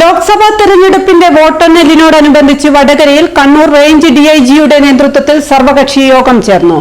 ലോക്സഭാ തെരഞ്ഞെടുപ്പിന്റെ വോട്ടെണ്ണലിനോടനുബന്ധിച്ച് വടകരയിൽ കണ്ണൂർ റേഞ്ച് ഡിഐജിയുടെ നേതൃത്വത്തിൽ സർവകക്ഷി യോഗം ചേർന്നു.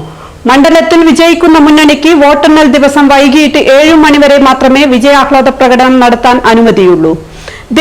മണ്ഡലത്തിൽ വിജയിക്കുന്ന മുന്നണിക്ക് വോട്ടെണ്ണൽ ദിവസം വൈകിട്ട് ഏഴു മണിവരെ മാത്രമേ വിജയാഹ്ലാദ പ്രകടനം നടത്താൻ അനുമതിയുള്ളൂ.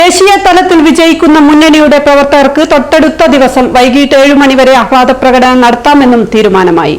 ദേശീയ തലത്തിൽ വിജയിക്കുന്ന മുന്നണിയുടെ പ്രവർത്തകർക്ക് തൊട്ടടുത്ത ദിവസം വൈകിട്ട് ഏഴു മണിവരെ ആഹ്ലാദ പ്രകടനം നടത്താമെന്നും തീരുമാനമായി.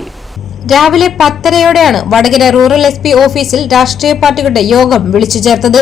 രാവിലെ പത്തരയോടെയാണ് വടകര റൂറൽ എസ് പി ഓഫീസിൽ രാഷ്ട്രീയ പാർട്ടികളുടെ യോഗം വിളിച്ചു ചേർത്തത്.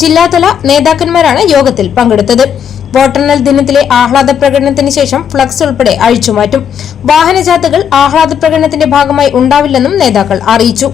ജില്ലാതല നേതാക്കന്മാരാണ് യോഗത്തിൽ പങ്കെടുത്തത്. വോട്ടെണ്ണൽ ദിനത്തിലെ ആഹ്ലാദ പ്രകടനത്തിന് ശേഷം ഫ്ളക്സ് ഉൾപ്പെടെ അഴിച്ചുമാറ്റും. വാഹനജാഥകൾ ആഹ്ലാദ പ്രകടനത്തിന്റെ ഭാഗമായി ഉണ്ടാവില്ലെന്നും നേതാക്കൾ അറിയിച്ചു.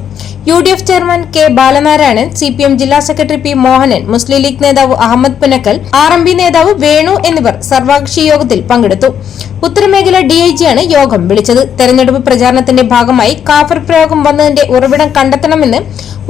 U D F chairman K Balanarayanan C P M ജില്ലാ സെക്രട്ടറി പി മോഹനൻ മുസ്ലിം ലീഗ് നേതാവ് Ahammed Punakkal R M P നേതാവ് വേണു എന്നിവർ സർവകക്ഷി യോഗത്തിൽ പങ്കെടുത്തു. ഉത്തരമേഖല ഡി ഐ ജിയാണ് യോഗം വിളിച്ചത്. തെരഞ്ഞെടുപ്പ് പ്രചാരണത്തിന്റെ ഭാഗമായി കാഫർ പ്രയോഗം വന്നതിന്റെ ഉറവിടം കണ്ടെത്തണമെന്ന്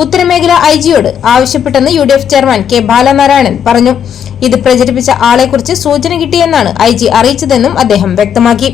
ഉത്തരമേഖല ഐ ജിയോട് ആവശ്യപ്പെട്ടെന്ന് U D F chairman K Balanarayanan പറഞ്ഞു. ഇത് പ്രചരിപ്പിച്ച ആളെക്കുറിച്ച് സൂചന കിട്ടിയെന്നാണ് ഐ ജി അറിയിച്ചതെന്നും അദ്ദേഹം വ്യക്തമാക്കി.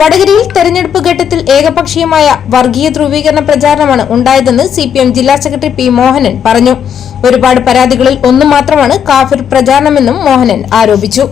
വടകരയിൽ തെരഞ്ഞെടുപ്പ് ഘട്ടത്തിൽ ഏകപക്ഷീയമായ വർഗീയ ധ്രുവീകരണ പ്രചാരണമാണ് ഉണ്ടായതെന്ന് സി പി എം ജില്ലാ സെക്രട്ടറി പി മോഹനൻ പറഞ്ഞു. ഒരുപാട് പരാതികളിൽ ഒന്ന് മാത്രമാണ് കാഫിർ പ്രചാരണമെന്നും മോഹനൻ ആരോപിച്ചു.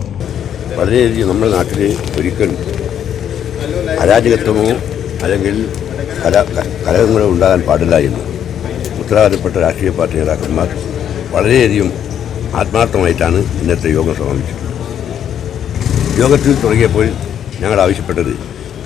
നമ്മുടെ നാട്ടിൽ ഒരിക്കൽ അരാജകത്വമോ അല്ലെങ്കിൽ കലഹങ്ങളോ ഉണ്ടാകാൻ പാടില്ല എന്ന്. ഉത്തരവാദപ്പെട്ട രാഷ്ട്രീയ പാർട്ടി നേതാക്കന്മാർ വളരെയധികം ആത്മാർത്ഥമായിട്ടാണ് ഇന്നത്തെ യോഗം സമാപിച്ചത് യോഗത്തിൽ തുടങ്ങിയപ്പോൾ ഞങ്ങൾ ആവശ്യപ്പെട്ടത്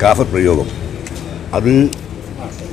കാഫർ പ്രയോഗം. അത്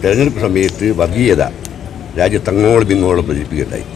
തെരഞ്ഞെടുപ്പ് സമയത്ത് വർഗീയത രാജ്യത്തങ്ങോളം ഇങ്ങോളം പ്രചരിപ്പിക്കുകയുണ്ടായി.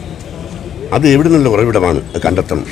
അത് എവിടെ നിന്നുള്ള ഉറവിടമാണ് കണ്ടെത്തണം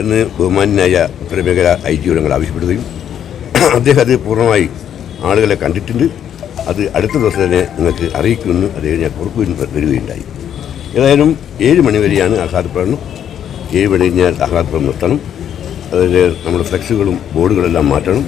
എന്ന് ബഹുമാന്യനായ ഉത്തരമേഖല ഐ ജിയോട് ഞങ്ങൾ ആവശ്യപ്പെടുകയും അദ്ദേഹം അത് പൂർണമായി ആളുകളെ കണ്ടിട്ടുണ്ട്. അത് അടുത്ത ദിവസം തന്നെ നിങ്ങൾക്ക് അറിയിക്കുമെന്ന് അദ്ദേഹം ഞാൻ ഉറപ്പ് വരികയുണ്ടായി. ഏതായാലും ഏഴ് മണി വരെയാണ് പ്രകടനം. ഏഴ് മണി കഴിഞ്ഞാൽ ആഹ്ലാദ പ്രകടനം നിർത്തണം. അതിൽ നമ്മുടെ ഫ്ലെക്സുകളും ബോർഡുകളെല്ലാം മാറ്റണം.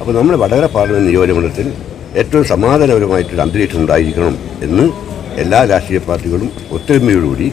അപ്പോൾ നമ്മുടെ വടകര പാർലമെന്റ് നിയോജകമണ്ഡലത്തിൽ ഏറ്റവും സമാധാനപരമായിട്ടൊരു അന്തരീക്ഷം ഉണ്ടായിരിക്കണം എന്ന് എല്ലാ രാഷ്ട്രീയ പാർട്ടികളും ഒത്തൊരുമയോടുകൂടി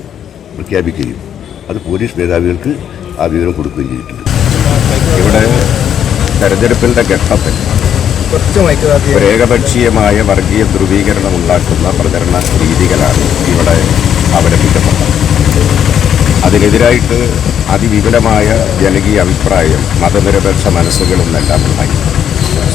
പ്രഖ്യാപിക്കുകയും അത് പോലീസ് മേധാവികൾക്ക് ആ വിവരം കൊടുക്കുകയും ചെയ്തിട്ടുണ്ട്. ഇവിടെ തെരഞ്ഞെടുപ്പിന്റെ ഘട്ടത്തിൽ ഏകപക്ഷീയമായ വർഗീയ ധ്രുവീകരണം ഉണ്ടാക്കുന്ന പ്രചരണ രീതികളാണ് ഇവിടെ അവലംബിക്കപ്പെട്ടത്. അതിനെതിരായിട്ട് അതിവിപുലമായ ജനകീയ അഭിപ്രായം മതനിരപേക്ഷ മനസ്സുകളും എല്ലാം ഉണ്ടായി.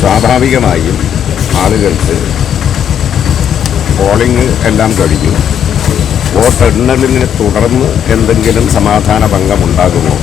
സ്വാഭാവികമായും ആളുകൾക്ക് പോളിംഗ് എല്ലാം കഴിഞ്ഞു. വോട്ടെണ്ണലിനെ തുടർന്ന് എന്തെങ്കിലും സമാധാന ഭംഗം ഉണ്ടാകുമോ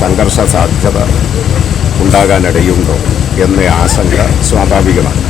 സംഘർഷ സാധ്യത ഉണ്ടാകാനിടയുണ്ടോ എന്ന ആശങ്ക സ്വാഭാവികമാണ്.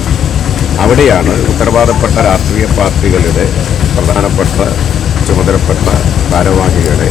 അവിടെയാണ് ഉത്തരവാദപ്പെട്ട രാഷ്ട്രീയ പാർട്ടികളുടെ പ്രധാനപ്പെട്ട ചുമതലപ്പെട്ട ഭാരവാഹികളെ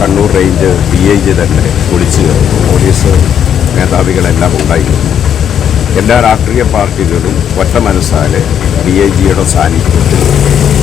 Kannur range D I G തന്നെ വിളിച്ച് പോലീസ് മേധാവികളെല്ലാം ഉണ്ടായിരുന്നു. എല്ലാ രാഷ്ട്രീയ പാർട്ടികളും ഒറ്റ മനസ്സാലെ ഡി ഐ ജിയുടെ സാന്നിധ്യത്തിൽ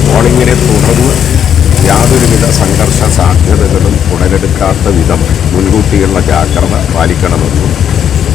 മോർണിങ്ങിനെ തുടർന്ന് യാതൊരുവിധ സംഘർഷ സാധ്യതകളും ഉടലെടുക്കാത്ത വിധം മുൻകൂട്ടിയുള്ള ജാഗ്രത പാലിക്കണമെന്നും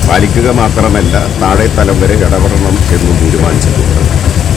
പാലിക്കുക മാത്രമല്ല താഴെ തലം വരെ ഇടപെടണം എന്നും തീരുമാനിച്ചിട്ടുണ്ട്.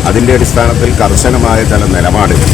അതിന്റെ അടിസ്ഥാനത്തിൽ കർശനമായ ചില നിലപാടുകൾ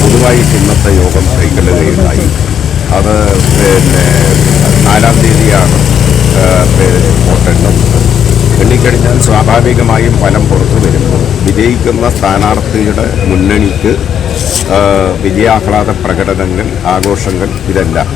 പൊതുവായിട്ട് ഇന്നത്തെ യോഗം കൈക്കൊള്ളുകയുണ്ടായി. അത് പിന്നെ നാലാം തീയതിയാണ് വോട്ടെണ്ണുന്നത് എണ്ണിക്കഴിഞ്ഞാൽ സ്വാഭാവികമായും ഫലം പുറത്തു വരുമ്പോൾ വിജയിക്കുന്ന സ്ഥാനാർത്ഥിയുടെ മുന്നണിക്ക് വിജയാഹ്ലാദ പ്രകടനങ്ങൾ ആഘോഷങ്ങൾ ഇതെല്ലാം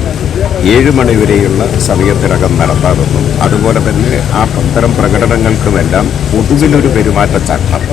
ഏഴ് മണിവരെയുള്ള സമയത്തിനകം നടത്താമെന്നും അതുപോലെ തന്നെ ആ അത്തരം പ്രകടനങ്ങൾക്കുമെല്ലാം പൊതുവിലൊരു പെരുമാറ്റച്ചട്ടം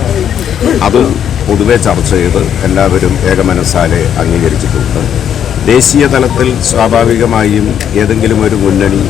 അതും പൊതുവെ ചർച്ച ചെയ്ത് എല്ലാവരും ഏകമനസ്സാലെ അംഗീകരിച്ചിട്ടുണ്ട്. ദേശീയ തലത്തിൽ സ്വാഭാവികമായും ഏതെങ്കിലും ഒരു മുന്നണി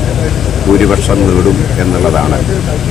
ഭൂരിപക്ഷം നേടും എന്നുള്ളതാണ്.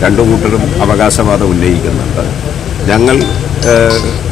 രണ്ടു കൂട്ടരും അവകാശവാദം ഉന്നയിക്കുന്നുണ്ട്. ഞങ്ങൾ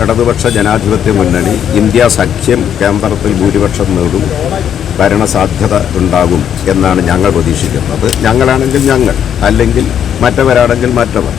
ഇടതുപക്ഷ ജനാധിപത്യ മുന്നണി ഇന്ത്യ സഖ്യം കേന്ദ്രത്തിൽ ഭൂരിപക്ഷം നേടും ഭരണസാധ്യത ഉണ്ടാകും എന്നാണ് ഞങ്ങൾ പ്രതീക്ഷിക്കുന്നത്. ഞങ്ങളാണെങ്കിൽ ഞങ്ങൾ അല്ലെങ്കിൽ മറ്റവരാണെങ്കിൽ മറ്റവർ.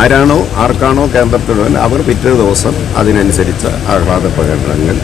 ആരാണോ ആർക്കാണോ കേന്ദ്രത്തിലുള്ള അവർ പിറ്റേ ദിവസം അതിനനുസരിച്ച് ആഹ്ലാദ പ്രകടനങ്ങൾ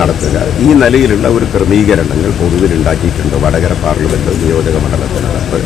നടത്തുക. ഈ നിലയിലുള്ള ഒരു ക്രമീകരണങ്ങൾ പൊതുവിലുണ്ടാക്കിയിട്ടുണ്ട് വടകര പാർലമെന്റ് നിയോജക മണ്ഡലത്തിനകത്ത്.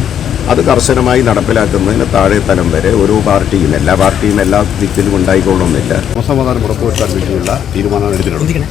അത് കർശനമായി നടപ്പിലാക്കുന്നതിന് താഴെ തലം വരെ ഓരോ പാർട്ടിയും എല്ലാ പാർട്ടിയും എല്ലാ ദിക്കിലും ഉണ്ടായിക്കൊള്ളുന്നില്ല സമാധാനം ഉറപ്പുവരുത്താൻ വേണ്ടിയുള്ള തീരുമാനമാണ് എടുത്തിട്ടുള്ളത്.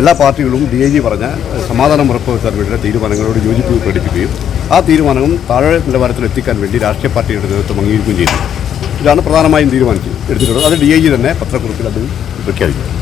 എല്ലാ പാർട്ടികളും ഡി ഐ ജി പറഞ്ഞ സമാധാനം ഉറപ്പുവരുത്താൻ വേണ്ടിയുള്ള തീരുമാനങ്ങളോട് യോജിപ്പ് പ്രകടിപ്പിക്കുകയും ആ തീരുമാനവും താഴെ നിലവാരത്തിൽ എത്തിക്കാൻ വേണ്ടി രാഷ്ട്രീയ പാർട്ടിയുടെ നേതൃത്വം അംഗീകരിക്കുകയും ചെയ്തു. ഇതാണ് പ്രധാനമായും തീരുമാനിച്ചത് എടുത്തിട്ടുള്ളത്. അത് ഡി ഐ ജി തന്നെ പത്രക്കുറിപ്പിൽ അത് പ്രഖ്യാപിക്കും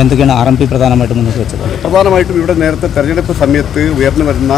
എന്തൊക്കെയാണ് ആർ എം പി പ്രധാനമായിട്ടും മുന്നോട്ട് വെച്ചത്? പ്രധാനമായിട്ടും ഇവിടെ നേരത്തെ തെരഞ്ഞെടുപ്പ് സമയത്ത് ഉയർന്നു വരുന്ന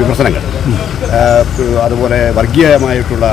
വിമർശനങ്ങൾ അതുപോലെ വർഗീയമായിട്ടുള്ള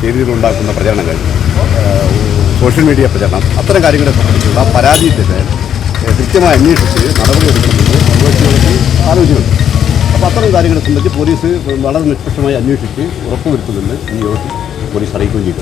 ചെയ്തികളുണ്ടാക്കുന്ന പ്രചരണങ്ങൾ സോഷ്യൽ മീഡിയ പ്രചരണം അത്തരം കാര്യങ്ങളെ സംബന്ധിച്ചുള്ള പരാതിയിട്ടിട്ട് കൃത്യമായി അന്വേഷിച്ച് നടപടിയെടുക്കുന്നത് ആലോചിക്കുന്നുണ്ട് അപ്പോൾ അത്തരം കാര്യങ്ങളെ സംബന്ധിച്ച് പോലീസ് വളരെ നിഷ്പക്ഷമായി അന്വേഷിച്ച് ഉറപ്പുവരുത്തുമെന്ന് ഈ യോഗത്തിൽ പോലീസ് അറിയിക്കുകയും ചെയ്തു.